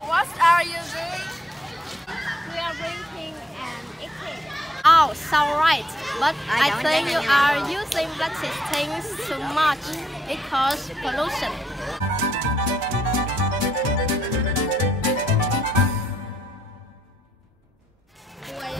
What are you doing? We are drinking and eating. Oh, so right. But I, I think you are know. using plastic things too much. It causes pollution.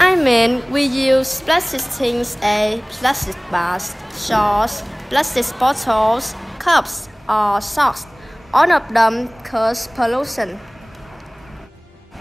I mean, we use plastic things as plastic bags, straws, plastic bottles, cups, or socks. All of them cause pollution.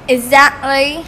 Exactly.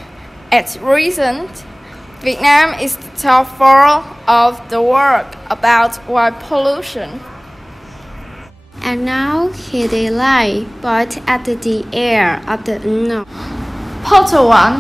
At recent, Vietnam is the top four of the world about water pollution. And now here they lie, but at the air of the unknown. Portal One,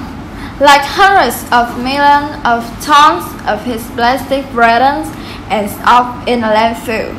like hundreds of millions of tons of his plastic burdens, ends up in a landfill.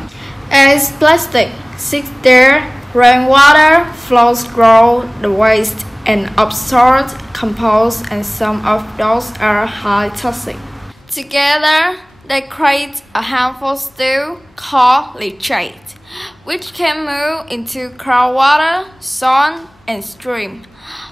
As plastic sits there, rainwater flows through the waste and absorbs compost and some of those are high toxic. Together, they create a harmful stew called leachate, which can move into groundwater, soil, and stream,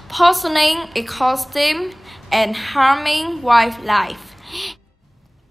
poisoning ecosystem and harming wildlife.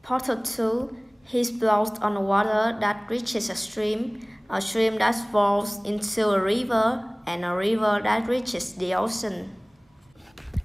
Portal 2 He blows on water that reaches a stream, a stream that falls into a river, and a river that reaches the ocean.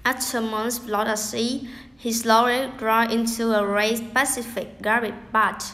After months flood at sea, he slowly dries into a raised Pacific garbage patch.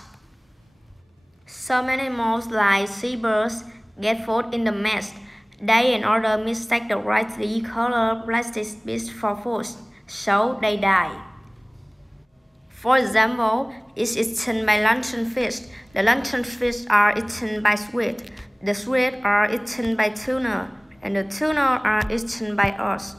Some animals like seabirds get food in the mess. They and other mistake the brightly colored plastic bits for food, so they die. For example, it's eaten by lanternfish. The lanternfish are eaten by squid. The squid are eaten by tuna, and the tuna are eaten by us.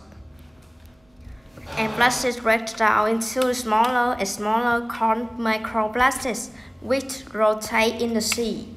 And plastics break down into smaller and smaller called microplastics, which rotate in the sea.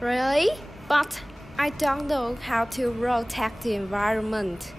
Really? But I don't know how to protect the environment.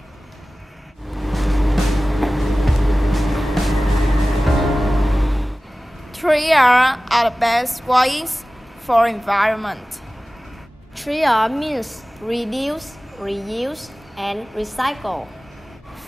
Three R are the best ways for environment. 3R means reduce, reuse, and recycle.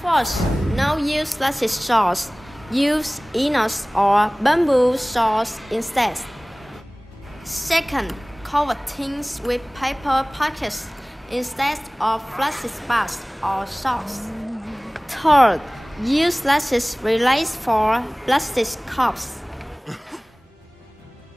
First, no use plastic straws. Use inox or bamboo straws instead. Second, cover things with paper packets instead of plastic bags or socks. Third, use plastic relays for plastic cups.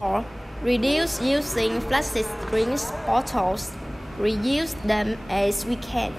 Or reduce using plastic drinks bottles. Reuse them as we can.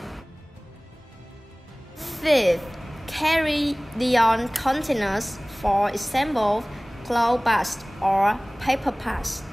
Fifth, carry the on containers, for example, cloth bags or paper bags.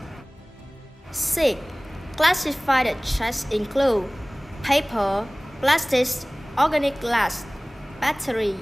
Six, classified trash include paper, plastics, organic glass, battery.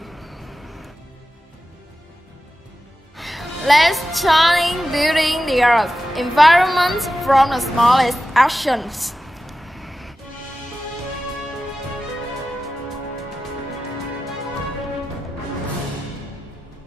Let's join building the earth environment from the smallest actions.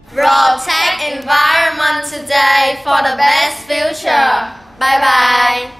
Protect environment today for the best future. Bye bye.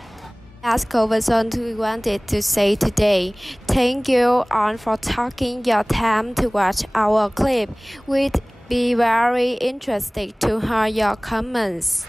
That's conversation we wanted to say today. Thank you all for taking your time to watch our clip. We'd be very interested to hear your comments.